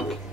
Okay.